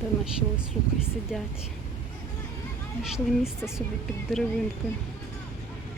де наші лисухи сидять. Знайшли місце собі під деревинкою.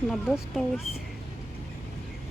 Набовтались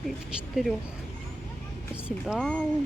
і в чотирьох посідали.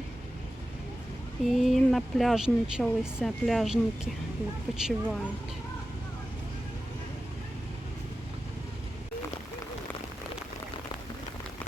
І напляжничалися, пляжники відпочивають.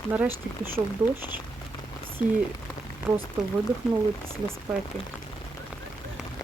Нарешті пішов дощ. Всі просто видихнули після спеки.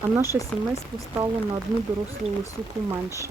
А наше сімейство стало на одну дорослу лисуху менше.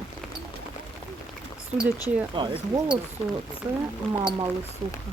Судячи з голосу, це мама лисуха.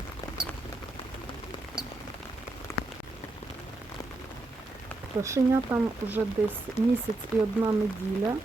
Кошеня там вже десь місяць і одна неділя,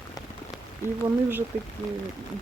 і вони вже такі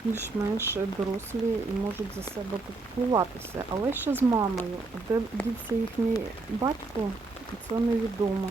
більш-менш дорослі і можуть за себе попіклуватися. Але ще з мамою. Де дівся їхній батько, це невідомо.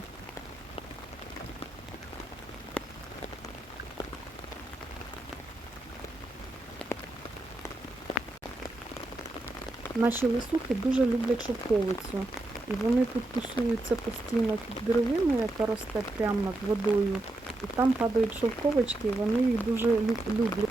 Наші лисухи дуже люблять шовковицю. І вони тут тусуються постійно під деревиною, яка росте прямо над водою. І там падають шовковички, і вони їх дуже люблять.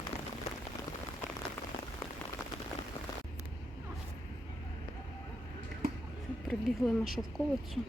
Прибігли на шовковицю.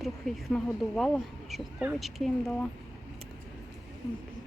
Трохи їх нагодувала, шовковички їм дала.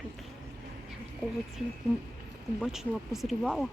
Тут шовковицю побачила, позрівала.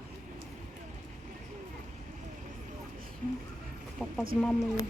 Папа з мамою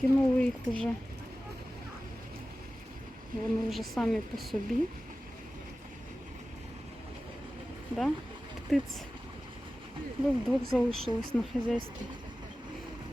кинули їх уже. Вони вже самі по собі. Да? Птиць. Ви вдвох залишились на хазяйстві.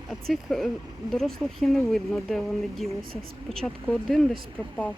А цих е, дорослих і не видно, де вони ділися. Спочатку один десь пропав.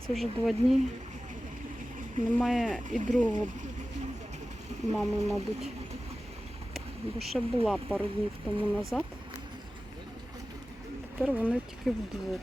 Це вже два дні. Немає і другого мами, мабуть. Бо ще була пару днів тому назад. Тепер вони тільки вдвох.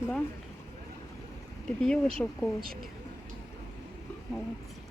Да? Під'їли шовковочки. Молодці.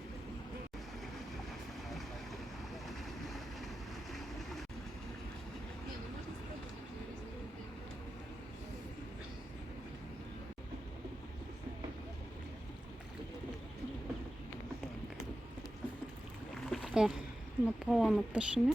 О, напала на пташеня.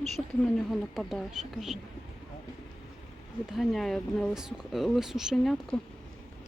Ну що ти на нього нападаєш, кажи. Відганяє одне лису... лисушенятко.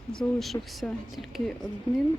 Залишився тільки один.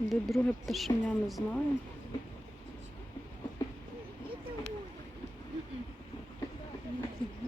Де друге пташеня не знаю.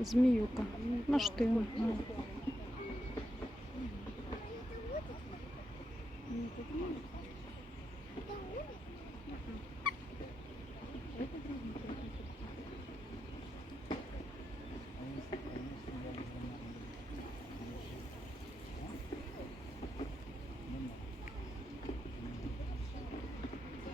Зміюка. На штину.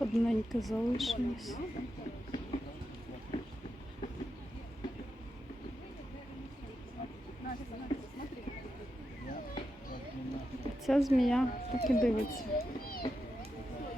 Одненьке залишилось. Ця змія так і дивиться,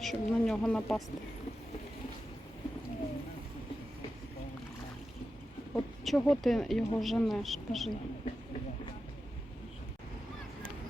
щоб на нього напасти. От чого ти його женеш, кажи.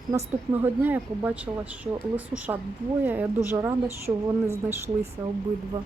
Наступного дня я побачила, що лисушат двоє. Я дуже рада, що вони знайшлися обидва.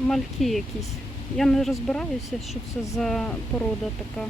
Мальки якісь. Я не розбираюся, що це за порода така.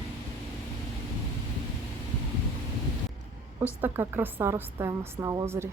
Ось така краса росте у нас на озері.